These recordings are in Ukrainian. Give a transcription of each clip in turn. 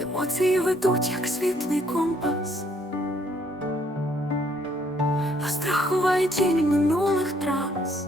емоції ведуть, як світлий компас, а страхова тінь минулих трас.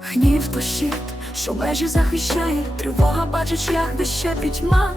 Гнів то щит, що межі захищає, тривога бачить шлях, де ще пітьма,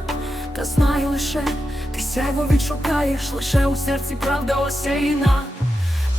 та знаю лише, ти сяйво відшукаєш, лише у серці правда осяїна.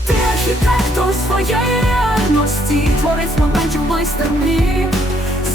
Ти архітектор своєї реальності, творець моментів майстер мрій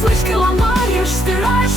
Звички ламаєш, стираєш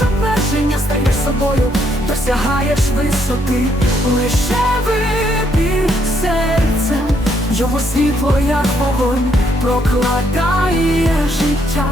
стаєш собою, досягаєш висоти, лише вибір серцем, його світло, як вогонь, прокладає життя.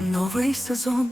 Новий сезон.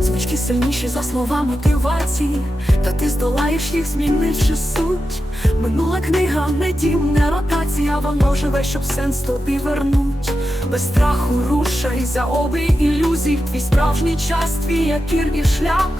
Звички сильніші за слова мотивації, та ти здолаєш їх, змінивши суть. Минула книга, не дім, не ротація, воно живе, щоб сенс тобі вернуть. Без страху рушай за обій ілюзій, твій справжній час, твій якір і шлях.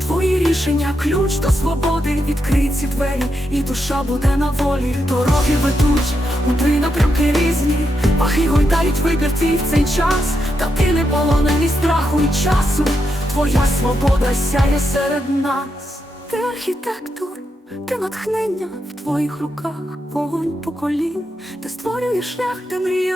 Твої рішення, ключ до свободи, відкрий ці двері, і душа буде на волі. Дороги ведуть у напрямки різні, ваги гойдають вибір твій в цей час, та ти не полонений страху і часу. Твоя свобода сяє серед нас. Ти архітектор, ти натхнення в твоїх руках, вогонь поколінь, ти створюєш шлях, де мрії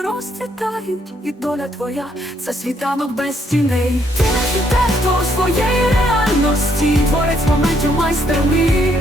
розцвітають, і доля твоя це світанок без тіней. Ти архітектор своєї реальності, творець моментів майстер мрій.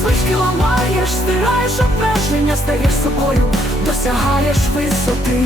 Звички ламаєш, стираєш обмеження, стаєш собою, досягаєш висоти,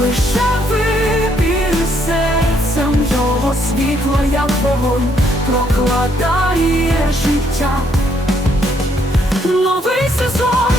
лише вибір серцем його світло, як вогонь, прокладає Новий сезон.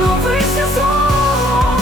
Новий сезон.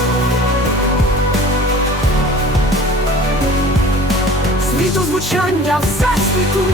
Світу звучання всесвіту.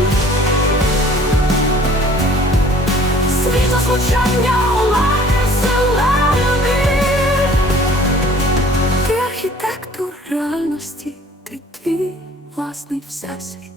Світу звучання улади вселений. Ти архітектор реальності, ти твій власний всесвіт.